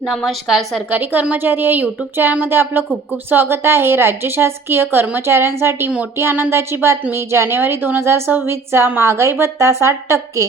नमस्कार सरकारी कर्मचारी या यूट्यूब चॅनलमध्ये आपलं खूप खूप स्वागत आहे. राज्य शासकीय कर्मचाऱ्यांसाठी मोठी आनंदाची बातमी जानेवारी दोन हजार सव्वीसचा महागाई भत्ता साठ टक्के.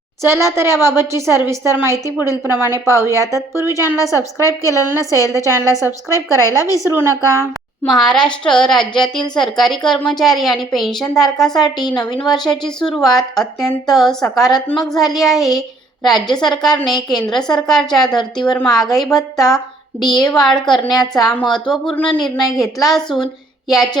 चला तर याबाबतची सविस्तर माहिती पुढील प्रमाणे पाहूया. तत्पूर्वी चॅनलला सबस्क्राईब केलेलं नसेल तर चॅनलला सबस्क्राईब करायला विसरू नका. महाराष्ट्र राज्यातील सरकारी कर्मचारी आणि पेन्शनधारकासाठी नवीन वर्षाची सुरुवात अत्यंत सकारात्मक झाली आहे. राज्य सरकारने केंद्र सरकारच्या धर्तीवर महागाई भत्ता डी ए वाढ करण्याचा महत्त्वपूर्ण निर्णय घेतला असून याचे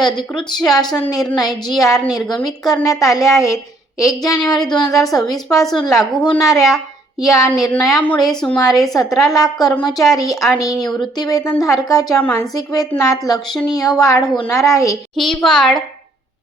अधिकृत शासन निर्णय जी आर निर्गमित करण्यात आले आहेत. एक जानेवारी दोन हजार सव्वीसपासून लागू होणाऱ्या या निर्णयामुळे सुमारे सतरा लाख कर्मचारी आणि निवृत्तीवेतनधारकाच्या मासिक वेतनात लक्षणीय वाढ होणार आहे. ही वाढ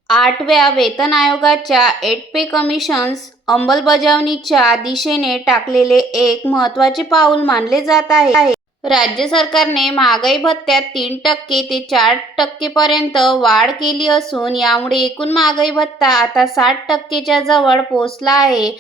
आठव्या वेतन आयोगाच्या एट पे कमिशन्स अंमलबजावणीच्या दिशेने टाकलेले एक महत्त्वाचे पाऊल मानले जात आहे. राज्य सरकारने महागाई भत्त्यात तीन टक्के ते चार टक्केपर्यंत वाढ केली असून यामुळे एकूण महागाई भत्ता आता साठ टक्केच्या जवळ पोहोचला आहे.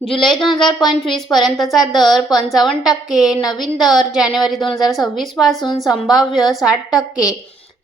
जुलै दोन हजार पंचवीस पर्यंतचा दर पंचावन्न टक्के नवीन दर जानेवारी दोन हजार सव्वीसपासून संभाव्य साठ टक्के.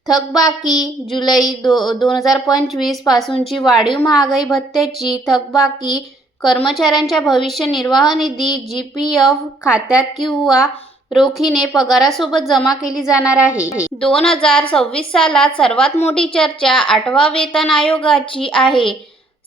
थकबाकी जुलै दो दोन हजार पंचवीस पासूनची वाढीव महागाई भत्त्याची थकबाकी कर्मचाऱ्यांच्या भविष्य निर्वाह निधी जी पी एफ खात्यात किंवा रोखीने पगारासोबत जमा केली जाणार आहे. दोन हजार सव्वीस सालात सर्वात मोठी चर्चा आठवा वेतन आयोगाची आहे.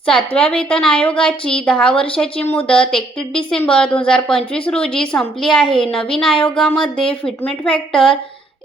सातव्या वेतन आयोगाची दहा वर्षाची मुदत एकतीस डिसेंबर दोन हजार पंचवीस रोजी संपली आहे. नवीन आयोगामध्ये फिटमेंट फॅक्टर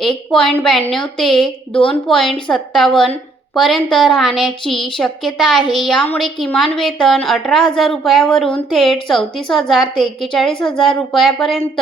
एक पॉईंट ब्याण्णव ते दोन पॉईंट सत्तावन्न पर्यंत राहण्याची शक्यता आहे. यामुळे किमान वेतन अठरा हजार रुपयावरून थेट चौतीस हजार ते एक्केचाळीस हजार रुपयापर्यंत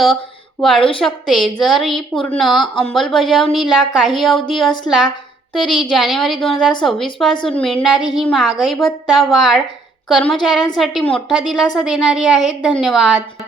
वाढू शकते. जरी पूर्ण अंमलबजावणीला काही अवधी असला तरी जानेवारी दोन हजार सव्वीसपासून मिळणारी ही महागाई भत्ता वाढ कर्मचाऱ्यांसाठी मोठा दिलासा देणारी आहे. धन्यवाद.